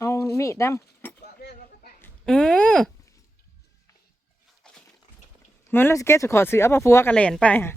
เอามีดดำเออมันแล้วสเก็ตขอเสือปะพัวกระแลนไปฮะ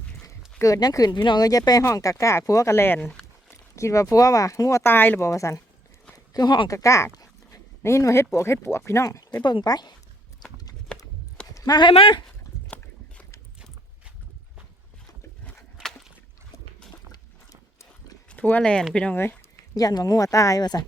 เกิดยังขึ้นพี่น้องก็จะไปห้องกากากพัวกระแลนคิดว่าพัวว่างัวตายหรือเปล่าวะสันคือห้องกากากนี่มาเฮ็ดปวกเฮ็ดปวกพี่น้องไปเบิ่งไป มาให้ยมาพัวแลนพี่น้องเอ้ยยันว่างัวตายวะสัน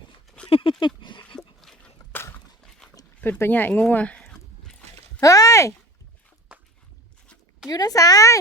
เพิ่นไปใหญ่งัวเฮ้ย อยู่ในสาย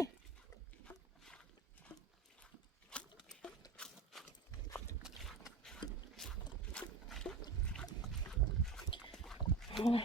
โอ้ย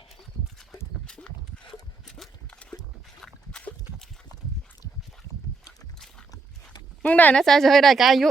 มึงได้นะสายเฉยได้กายอายุ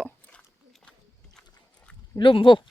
ลุ่มผู้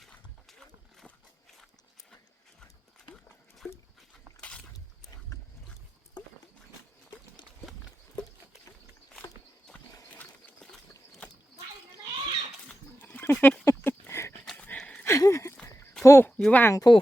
ผู้อยู่ว่างผู้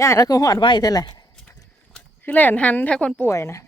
ย่าแล้วคือหอดไว้เท่าไหร่คือแล่นหันถ้าคนป่วยนะ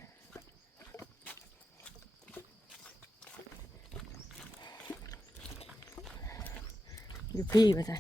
อยู่พี่ไปจ้ะ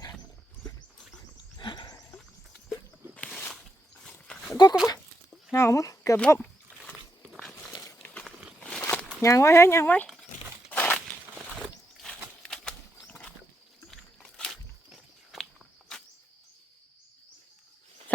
ก็ก็เอามึงเกือบล้มยางไว้เฮ้ยยางไว้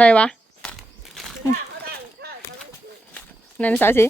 ใส่วะนั่นสายสิ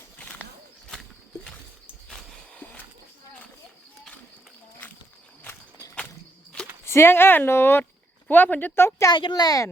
เสียงเอิ้นโหลดพวกผมจะตกใจจนแหลน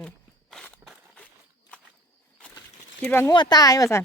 คิดว่างัวตายว่ะสัน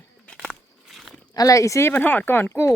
อะไรอีซี่มันหอดก่อนกู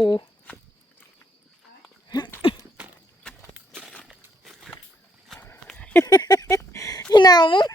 พี่นาวมึง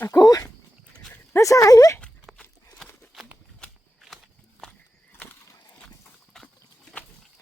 อะกูน่าใส่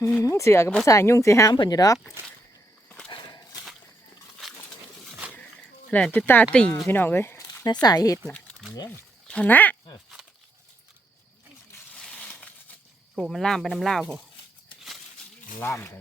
อื้อหือเสือกับบ่ใส่ยุ่งสิห้ามเพิ่นอยู่ดอกแหลนจุดตาตีพี่น้องเอ้ยน่าใส่เห็ดน่ะเนี่ยชนะโหมันล่ามไปน้ำลาวโหล่ามไป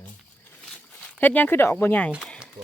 เฮ็ดหยังคือดอกบ่ใหญ่ พว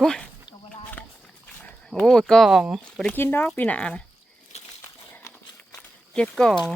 กน้อยพวกกันเลยกูโอ้ยกล่องบ่ได้กินดอกปีหน้านะเก็บกล่อง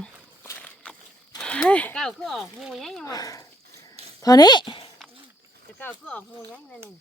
เฮ้ยเก้าคือออกหูยังยังวะเท่านี้แต่เก้าคือออกหูยังเลยนี่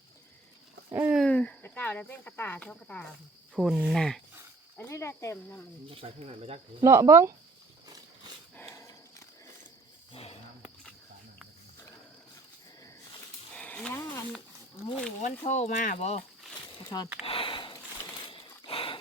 เออแต่เก้าแล้วเป็นกระตาชอบกระตาพุ่นน่ะ อันนี้ได้เต็มนะมันมันไปข้างในมายักถึงเลาะเบิ้งยังมัน หมูมันโทรมาบ่กระทอน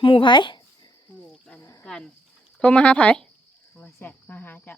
หมู่ไผหมูกันกันโทรมาหาไผว่าแซ่บมาหาเจ้า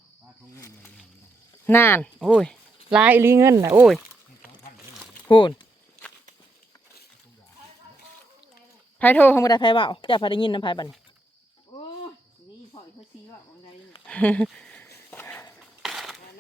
นาน โอ้ยหลายอีหลีเงินน่ะ โอ้ยพูนไผโทรเขาบ่ได้ไผเว้าเจ้าไผได้ยินนำไผบัดนี้โอ้นี่พอยเขาซีว่าของใดนี่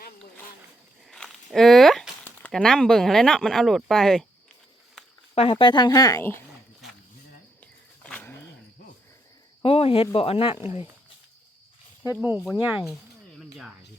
น้ำมือมันเออก็นํเบิ่งหั้นแหล้วเนาะมันเอาโหลดไปเฮ้ย ไปไปทางหายโอ้ยเฮ็ดบ่อันนั้นเลยเฮ็ดหมู่บ่ใหญ่มันใหญ่ดิ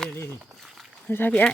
นี่นี่นี่ไม่ใช่พี่ไอ้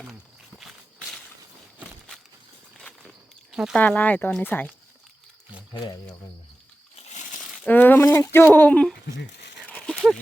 เอาตาลายตอนนี้ใส่แค่ไหนเดียวกันเออ มันยังจุ่ม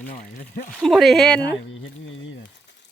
หน่อยเลยบ่ได้เห็นมีเฮ็ดนี่นี่เลย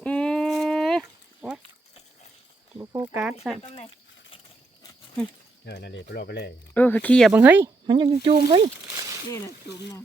อืมโอ๊ย บ่โฟกัสซะต้นไหนเออนั่นเด็กไปรอไปเลยเออขี้อย่าบังเฮ้ย มันยังจุ่มเฮ้ยนี่นะจุ่มนะ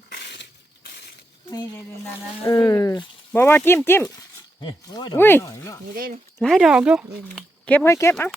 นี่เลยเลยนั่นนั่นเออบอกว่าจิ้มจิ้มโอ้ยอุ้ยหน่อยเนาะนี่ได้เลยหลายดอกอยู่นี่เก็บเฮ้ยเก็บเอะ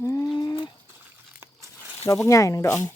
อืมดอกบักใหญ่หนึ่งดอกนี่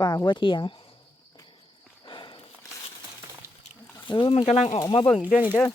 ป่าหัวเถียงเออมันกำลังออกมาเบิ่งอีกเด้อนี่เด้อ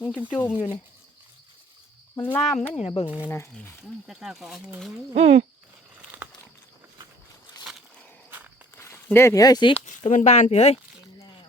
ยังจุ่มๆอยู่นี่มันล่ามนั่นนี่นะเบิ่งนี่นะอืมกระตาก็ออกหูยังอืมเด้พี่เฮ้ยสิตัวมันบานพี่เฮ้ยเป็นแล้ว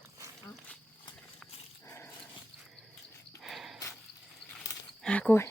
หากุย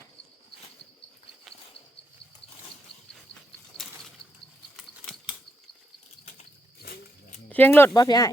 เสียงรถบ่พี่ไอ้าย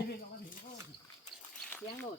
เสียงโหลด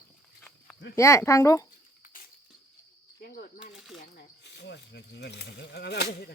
พี่ไอ้ายพังดู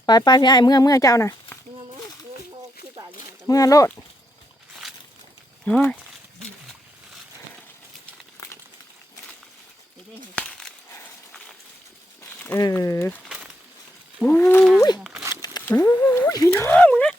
ไปไปพี่ไอ้เมื่อเมื่อเจ้านะงูงูงูงูขี้บาดอยู่ห่างกันเมื่อโลดโอ้ยเอออุ้ยอุ้ยพี่น้องมึงนะ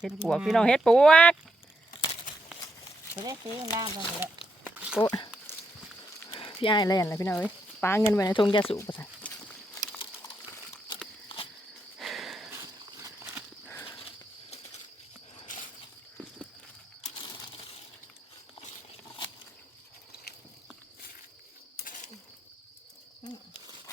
เฮ็ดปวกพี่น้องเฮ็ดปวกเดี๋ยวได้สีน้ำกันแล้ว พี่ไอ้ายแล่นเลยพี่น้องเอ้ยปาเงินไว้ในทงยาสูบประสัน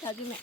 ชาวจีแม่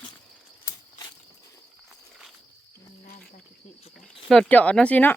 น้ำตาสิสิกันรถจอดเนาะสิเนาะ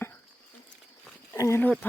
อันนี้รถไฟ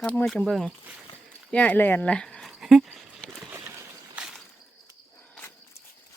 ครับเมื่อจังเบิง พี่ไอ้ายแล่นเลย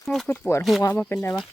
โอ้คือปวดหัวว่าเป็นไงวะ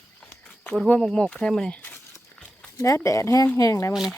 ปวดหัวหมกๆแท้มันนี่แดดแดดแห้งแห้งแล้วมันนี่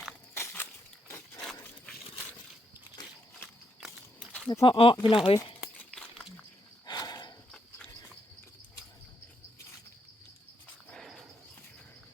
แล้วพออ้อพี่น้องเอ้ย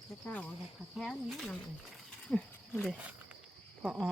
จะเจ้าอะไรขาแค่นี้น้ำเอ้ยนี่เด้พออ้อ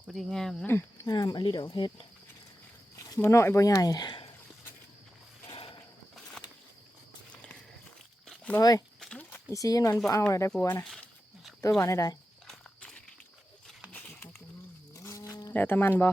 พอดีงามนะงามอันนี้เดี๋ยวเฮ็ด บ่น้อยบ่ใหญ่บ่เฮ้ยอีซีมันบ่เอาอะไรได้ปัวนะตัวบ่ได้ใดแล้วแต่มันบ่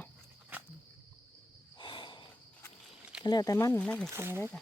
แล้วแต่มันนะเดี๋ยวจะได้จ้ะ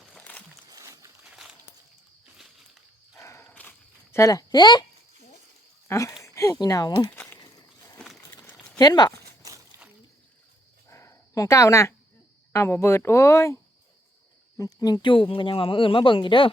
ใช่เลยเฮ้เอาอีหนาวมึงเห็นบ่มองเก่านะ เอาบ่เบิดโอ้ยมันยังจูมกันยังว่ามาอื่นมาเบิ่งอีกเด้อ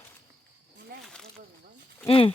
อืม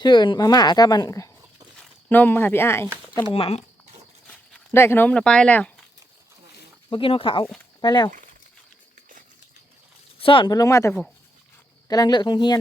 ชื่อมาม่ากับมันนมมาหาพี่อ้ายกับบังหมัมได้ขนมแล้วไปแล้วเมื่อกี้เขาขาวไปแล้วซ่อนเพิ่นลงมาแต่ผู้กำลังเลือกของเฮียน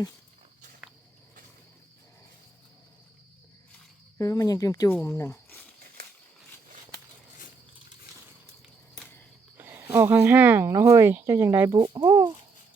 เออมันยังจูมๆหนึ่ง ออกห่างๆเนาะเฮ้ยเจ้าอย่างไดบุโอ้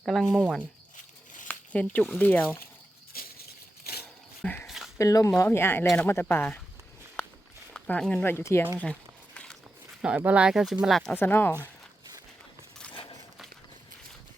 กำลังม่วน เห็นจุ่มเดียว เป็นลมบ่พี่อ้ายแลนออกมาแต่ป่าปากเงินไว้อยู่เทียงกันหน่อยบลายเขาจะมาหลักเอาซะนอ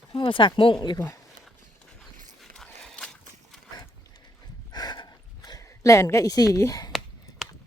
โอ้สักมุ้งอยู่แหลนก็อีสี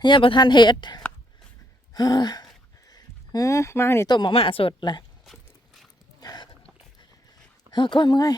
เฮียประทานเฮ็ด อืมมานี่ต้มหมาม่าสดแหละเออก้อนเมื่อย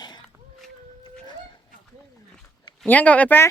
ยังก็ไปปะ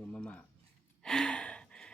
ดูมาม่า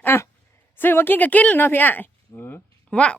อะซื้อมากินก็กินแล้วเนาะพี่อ้ายเออว้าว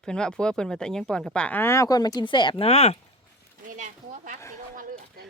เพิ่นว่าพวกเพิ่นว่าแต่ยังป่อนกับป่าอ้าวคนมากินแสบเนาะนี่นะหัวพักที่ลงมาเลือกเลย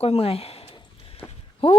ก้อนเมื่อยโอ้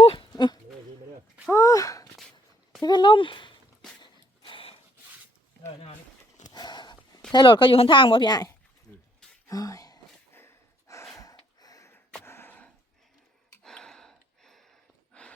โอ้จะเป็นลมใช่รถเขาอยู่ข้างทางบ่พี่อ้ายโอ้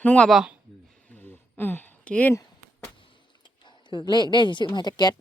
นัวบ่อืมนี่อืมกินถือเลขได้สิซื้อมาให้จะแก๊ส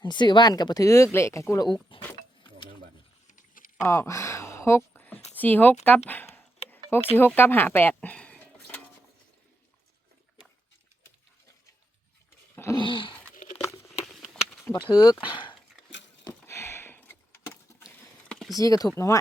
อันซื้อบ้านกับบ่ถือเลขกับกูละอุกออกแมงบัดออกหกสี่หกกับ หกสี่หกกับหาแปดบ่ถือกพี่ชี้กระถุบน้ำไม้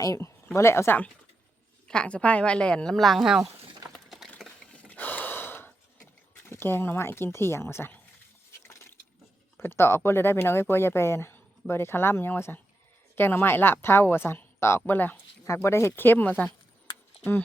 บ่แล้วซ้ำข้างสะพายไว้แลนลำลางเฮาแกงหน้ำไม้กินเที่ยงว่าสั่นเพิ่นตอกบ่เลยได้พี่น้องไอ้ยพวยายแปรนะบ่ได้คาล่ำยังว่าสั่นแกงหน่อไม้ลาบเท่าว่าสันตอกเบ่แล้วหากบ่ได้เห็ดเข้มว่าสันอืม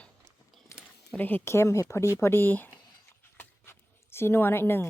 บ่ได้เห็ดเข้มเห็ดพอดีพอดีซีนัวหน่อยหนึ่ง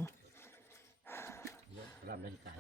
รับได้สาย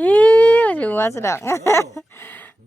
ฮิวถือว่าสะดอก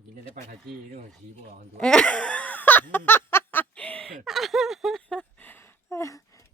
กินได้ไปขจี้เรื่องของขี้บ่ออกตัว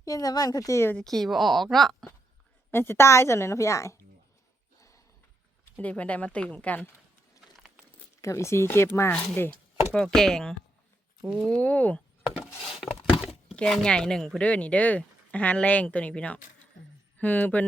ยินแต่บ้านเขาจีจะขี่บ่ออกเนาะมันสิตายส่วนเลยเนาะพี่อ้ายเด็กเพิ่นได้มาตื่มกัน กับอีซีเก็บมาเด็ก พอแกงอู้แกงใหญ่หนึ่งผู้เด้อนี่เด้ออาหารแรงตัวนี้พี่น้องเฮือเพิ่น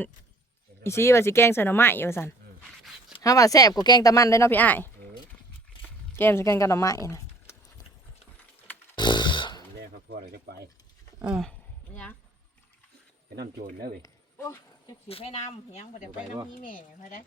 อีซีว่าสิแกงใส่หน่อไม้ว่าซั่นถ้าว่าแซ่บกว่าแกงตะมันเลยเนาะพี่อ้ายเออแกงสิแกงกับหน่อไม้นะแรกเขาพ่อเราจะไปอือยังไปน้ำโจรแล้วเว้ยจะขี่ไปน้ำยังบ่ได้ไปน้ำพี่แม่เขาได้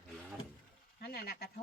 ท่านน่ะนักกระโท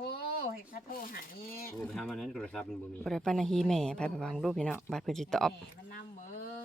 ให้กระโทหายโทรไปหามันนั้นโทรศัพท์มันบ่มีบ่ได้ไปนาฮีแม่ไปไปวางรูปพี่น้องบัดเพิ่นสิตอบแม่มันน้ำเบิ้ง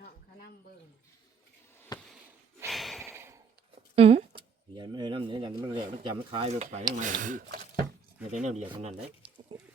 น้องเขาน้ำเบิ้งอือยันไม่น้ำเนี่ยยันมันแหลกมันจำมันคลายไปไปยังไงที่มันจะแนวเดียวเท่านั้นได้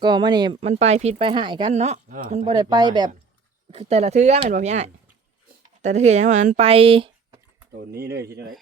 ก็มานี่มันไปผิดไปหายกันเนาะมันบ่ได้ไปแบบ คือแต่ละเทื่อแม่นบ่พี่อ้ายแต่ละเทื่อยังว่ามันไป ตัวนี้เลยที่ไหน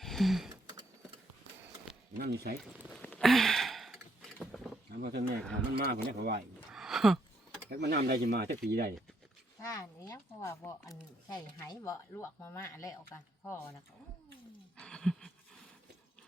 น้ำมีใช้น้ำพ่อท่านแม่ก็มันมากคนนี้เขาไหวแล้วมันน้ำได้จะมาจะปีได้ถ้าเนี้ยเพราะว่าบ่อันใส่ไหบ่ลวกมาม่าแล้วกันพ่อนะก็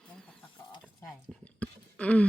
ต้องประกอบใช่อืม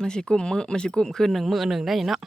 มันสิกลุ่มมือมันสิกลุ่มคืนหนึ่งมือหนึ่งได้เนาะ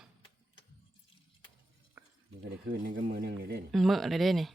มันก็ได้คืนนึงก็มือหนึงเลยเด้นี่อืมมือเลยได้นี่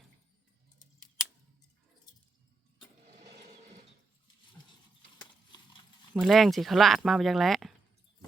มือแรงสิเขาลาดมาไปจากแล้ว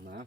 มา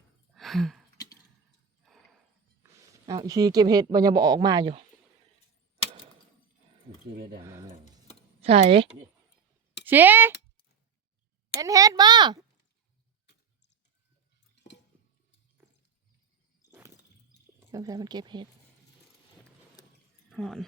เอาอีชีเก็บเห็ดมันยังบอกออกมาอยู่ชื่อเรียกได้มาเมื่อไหร่ใช่ชีเห็นเห็ดบ่สงสัยมันเก็บเห็ดหอน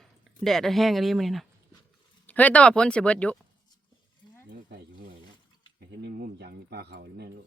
แดดแห้งอะไรมันนี่นะเฮ้ยแต่ว่าพ้นเสียเบิดอยู่ แล้วไก่อยู่ห่วยแล้วไป เห็นในมุมจังมีปลาเขาแม่ลูก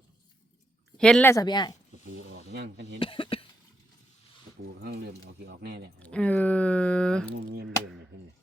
เห็นแล้วสับพี่ไอ้ายกระปูออกย่างกันเห็นกระปูข้างเริ่มออกคือออกแน่แหละเออมุมเงียบเริ่มเลยขึ้นเลย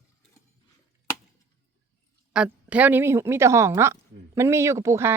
อะแถวนี้มีมีแต่ห้องเนาะอืม มันมีอยู่กับปูไข่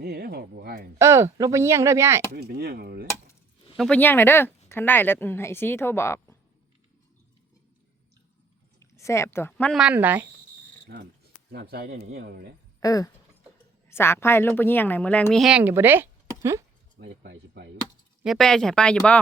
นี่นะหอบปูไข่เออ ลงไปเยี่ยงเด้อพี่ไอ้ายขึ้นเป็นเงี้ยงเอาเลยลงไปเยี่ยงหน่อยเด้อคันได้แล้วอืมให้ซีโทรบอกแซ่บตัวมันมันๆได้น้ำน้ำใสได้หนิเงี้ยงเอาเลยเออ สากไผ่ลงไปเยี่ยงหน่อยมือแรงมีแห้งอยู่บ่เด้มาจะไปสิไปอยู่ยายแปรสิใส่ไปอยู่บ่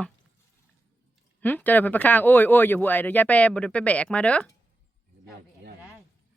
หึจะได้ไปประคางโอ้ยโอ้ยอยู่ห่วยเด้อยายแปรบ่ได้ไปแบกมาเด้อได้เจ้าเบียได้ได้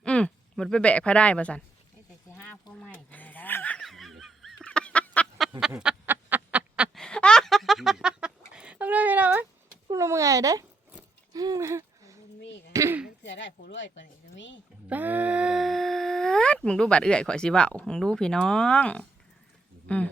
อืมบ่ได้ไปแบกพาได้บ่สั่นไม่แต่สิห้าพวกใหม่ก็ไม่ได้ต้องเลยพี่น้องเอ้ยคุณลงมือไงเด้รุ่นมีกันมันเสือได้ผู้รวยกว่านี้จะมีป๊าด มึงดูบัตรเอื่อยข่อยสิเว้ามึงดูพี่น้องอืม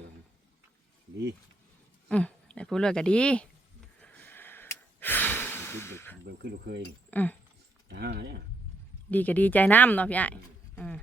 ดีได้ผู้เลือกก็ดีขึ้นเด็กเบิ่งขึ้นลูกเคยอืมอ่าเนี่ยดีก็ดีใจน้ำเนาะพี่ไอ้ายอืม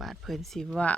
บาดเพิ่นสิเว้า